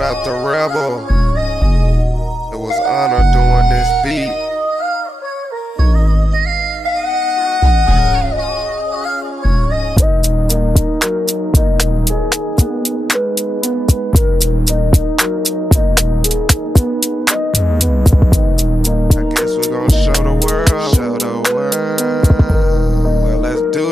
out the rebel. It was honor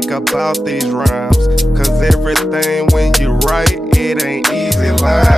think about these rhymes. Cause everything when you write, it ain't easy lines.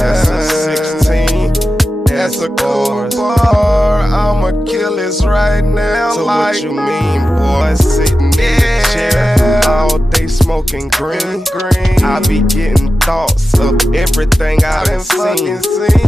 That's a 16. That's a cool bar. I'ma kill this right now. So like, what you mean, boy? Sitting in the chair all day smoking green. green. I be getting thoughts of everything I done seen.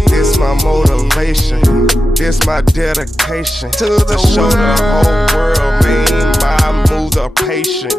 This my motivation. This my dedication to the to show the whole world. Man, my moves are patient,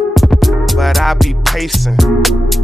but I be pacing.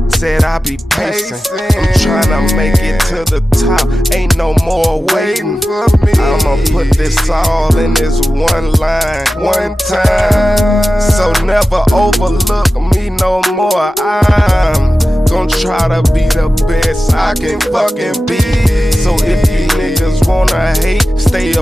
Said I be pacing. I'm trying to make it to the top. Ain't no more waiting for me. I'ma put this all in this one line, one time. So never overlook me no more. I'm gonna try to be the best I can fucking be.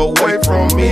Away from me.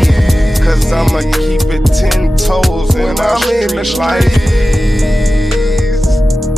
Cause I'ma keep it ten toes when I'm in the streets.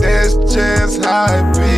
That's just how it be.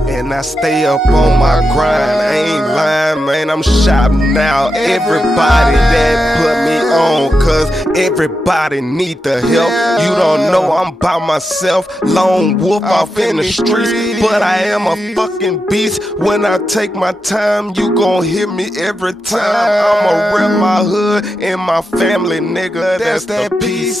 And I stay up on my grind. I ain't lying, man. I'm shopping now. everybody that put me on. Cause everybody need the help. You don't know I'm by myself. Lone wolf off in the streets. But I am a fucking beast. When I take my time, you gon' hear me every time. I'ma rep my hood and my family, nigga. That's that peace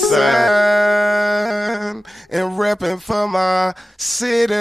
sign. And reppin' for my city.